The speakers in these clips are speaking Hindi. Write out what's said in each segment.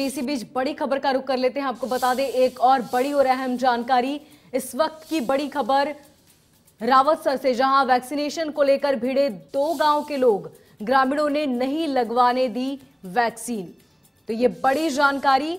इसी बीच बड़ी खबर का रुख कर लेते हैं। आपको बता दें, एक और बड़ी और अहम जानकारी, इस वक्त की बड़ी खबर रावतसर से, जहाँ वैक्सीनेशन को लेकर भिड़े दो गाँव के लोग, ग्रामीणों ने नहीं लगवाने दी वैक्सीन। तो ये बड़ी जानकारी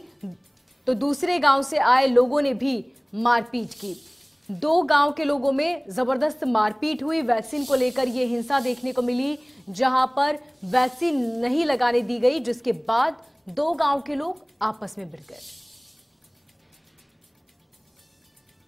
तो दूसरे गाँव से आए लोगों ने भी मारपीट की। दो गाँव के लोगों में ज़बरदस्त मारपीट हुई। वैक्सीन को लेकर यह हिंसा देखने को मिली, जहाँ पर वैक्सीन नहीं लगाने दी गई, जिसके बाद दो गाँव के लोग आपस में भिड़ गए।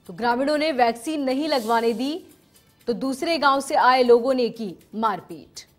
तो ग्रामीणों ने वैक्सीन नहीं लगवाने दी तो दूसरे गाँव से आए लोगों ने की मारपीट।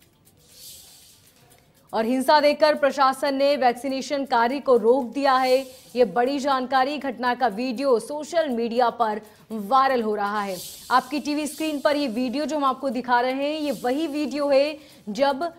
और हिंसा देकर प्रशासन ने वैक्सीनेशन कार्य को रोक दिया है। यह बड़ी जानकारी घटना का वीडियो सोशल मीडिया पर वायरल हो रहा है। आपकी टीवी स्क्रीन पर यह वीडियो जो हम आपको दिखा रहे हैं, ये वही वीडियो है जब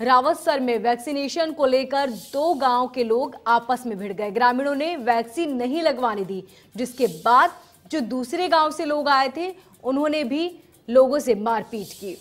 रावतसर में वैक्सीनेशन को लेकर दो गाँव के लोग आपस में भिड़ गए। ग्रामीणों ने वैक्सीन नहीं लगवाने दी, जिसके बाद जो दूसरे गाँव से लोग आए थे, उन्होंने भी लोगों से मारपीट की।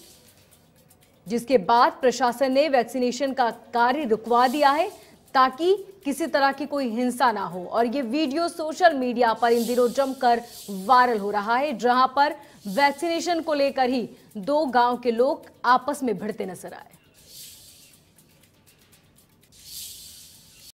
जिसके बाद प्रशासन ने वैक्सीनेशन का कार्य रुकवा दिया है, ताकि किसी तरह की कोई हिंसा ना हो। और ये वीडियो सोशल मीडिया पर इन दिनों जमकर वायरल हो रहा है, जहाँ पर वैक्सीनेशन को लेकर ही दो गाँव के लोग आपस में भिड़ते नज़र आए।